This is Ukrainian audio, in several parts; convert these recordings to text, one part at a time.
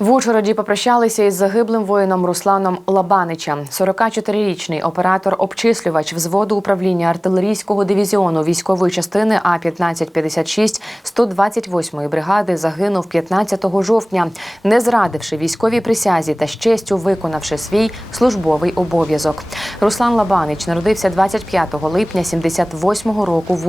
В Ужгороді попрощалися із загиблим воїном Русланом Лабаничем. 44-річний оператор-обчислювач взводу управління артилерійського дивізіону військової частини А 1556 128-ї бригади загинув 15 жовтня, не зрадивши військовій присязі та з честю виконавши свій службовий обов'язок. Руслан Лабанич народився 25 липня 78-го року в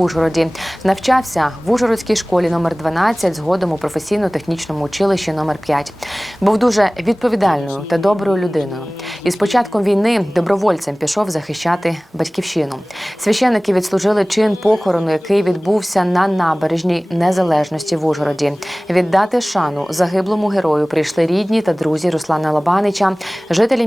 Ужгороді. Навчався в Ужгородській школі номер 12, згодом у професійно-технічному училищі номер 5. Був дуже відповідальною та доброю людиною. І з початком війни добровольцем пішов захищати батьківщину. Священники відслужили чин похорону, який відбувся на набережній незалежності в Ужгороді. Віддати шану загиблому герою прийшли рідні та друзі Руслана Лабанича, жителі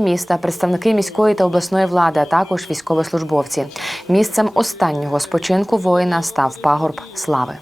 міста, представники міської та обласної влади, а також військовослужбовці. Місцем останнього спочинку воїна став пагорб слави.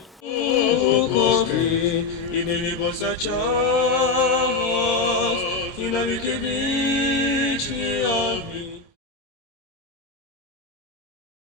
і навіки Krishna.